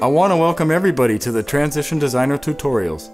I want to welcome everybody to the Transition Designer tutorials.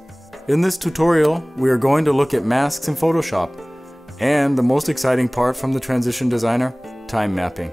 In this tutorial, we are going to look at masks in Photoshop and the most exciting part from the Transition Designer, time mapping.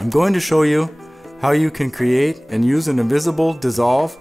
I'm going to show you how you can create and use an invisible dissolve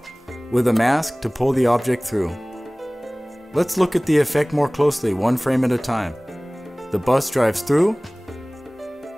with a mask to pull the object through. Let's look at the effect more closely, one frame at a time. The bus drives through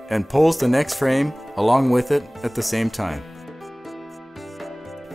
and pulls the next frame along with it at the same time.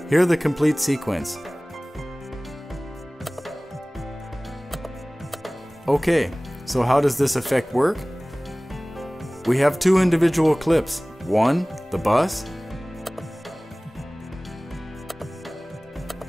Here the complete sequence. Okay, so how does this effect work? We have two individual clips. One, the bus.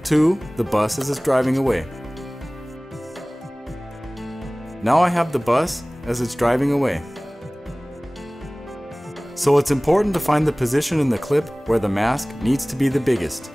Two, the bus as it's driving away. Now I have the bus as it's driving away. So it's important to find the position in the clip where the mask needs to be the biggest.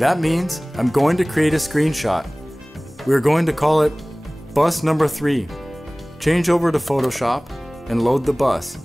That means I'm going to create a screenshot. We're going to call it bus number 3. Change over to Photoshop and load the bus.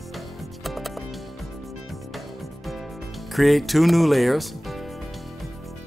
Create two new layers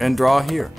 and draw here.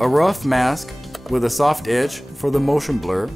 A rough mask with a soft edge for the motion blur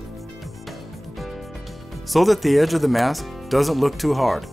so that the edge of the mask doesn't look too hard.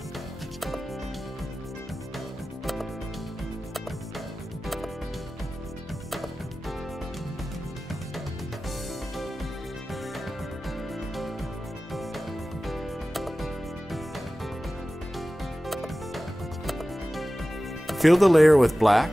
Fill the layer with black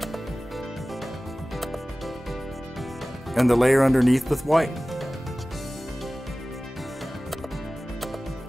and the layer underneath with white.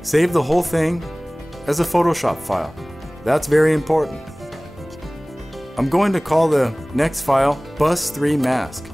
Save the whole thing as a Photoshop file. That's very important. I'm going to call the next file Bus3 Mask.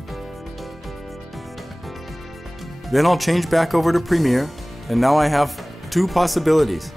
Then I'll change back over to Premiere and now I have two possibilities.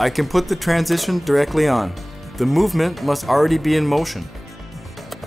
I can put the transition directly on. The movement must already be in motion.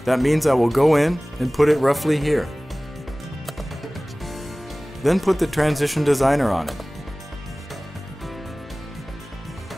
That means I will go in and put it roughly here. Then put the transition designer on it.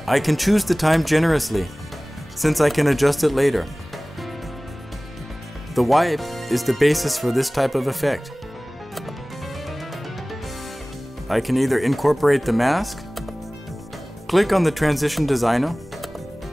I can choose the time generously, since I can adjust it later. The wipe is the basis for this type of effect. I can either incorporate the mask Click on the Transition Designer,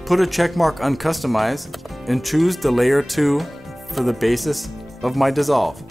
put a checkmark on Customize, and choose the Layer 2 for the basis of my dissolve.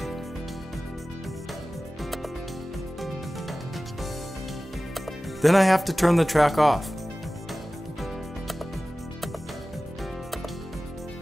Then I have to turn the track off.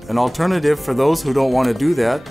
An alternative for those who don't want to do that,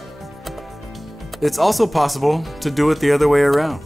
it's also possible to do it the other way around,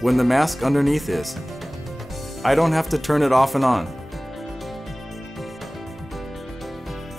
when the mask underneath is. I don't have to turn it off and on.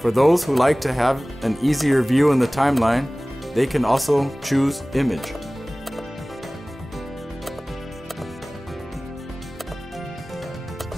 For those who like to have an easier view in the timeline, they can also choose image.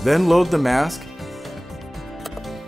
Then load the mask.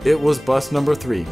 It was bus number 3.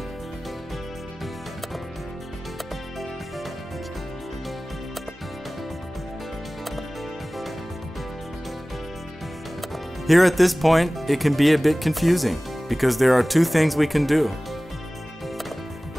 Here at this point, it can be a bit confusing because there are two things we can do.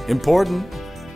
Important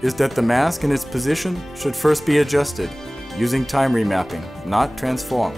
is that the mask and its position should first be adjusted using time remapping, not transform.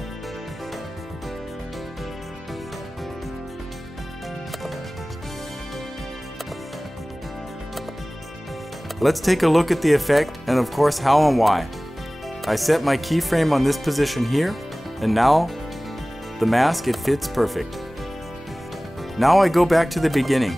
Let's take a look at the effect and of course how and why. I set my keyframe on this position here and now the mask, it fits perfect. Now I go back to the beginning.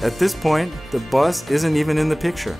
At this point, the bus isn't even in the picture.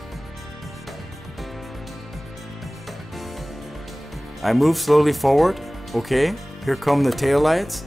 I move slowly forward. Okay, here come the tail lights.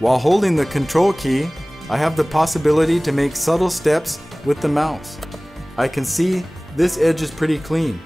While holding the control key, I have the possibility to make subtle steps with the mouse. I can see this edge is pretty clean.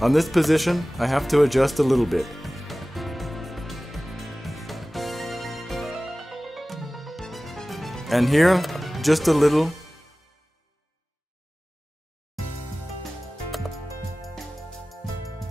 On this position, I have to adjust a little bit. And here, just a little.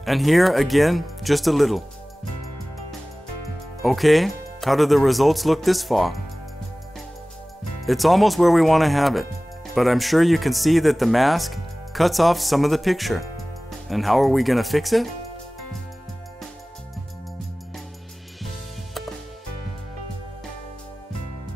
And here, again, just a little. Okay, How do the results look this far? It's almost where we want to have it, but I'm sure you can see that the mask cuts off some of the picture. And how are we going to fix it?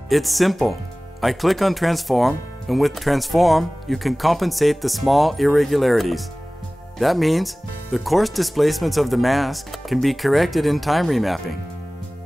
It's simple. I click on transform and with transform you can compensate the small irregularities. That means the coarse displacements of the mask can be corrected in time remapping.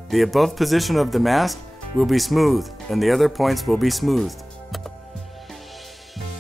The above position of the mask will be smooth and the other points will be smoothed.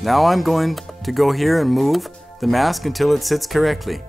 Now I'm going to go here and move the mask until it sits correctly.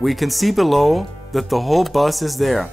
We can see below that the whole bus is there.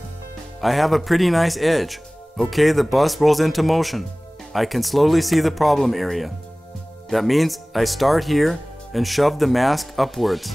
I have a pretty nice edge. Okay, the bus rolls into motion. I can slowly see the problem area. That means I start here and shove the mask upwards.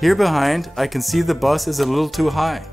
Here behind, I can see the bus is a little too high.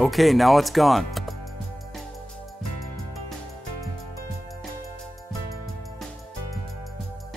Okay, now it's gone.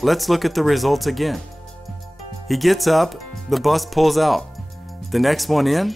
Let's look at the results again. He gets up, the bus pulls out. The next one in,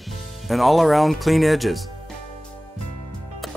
and all around clean edges.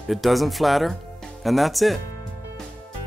It doesn't flatter, and that's it.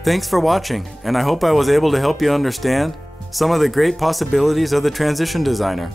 Thanks for watching, and I hope I was able to help you understand some of the great possibilities of the Transition Designer.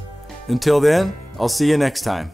Until then, I'll see you next time.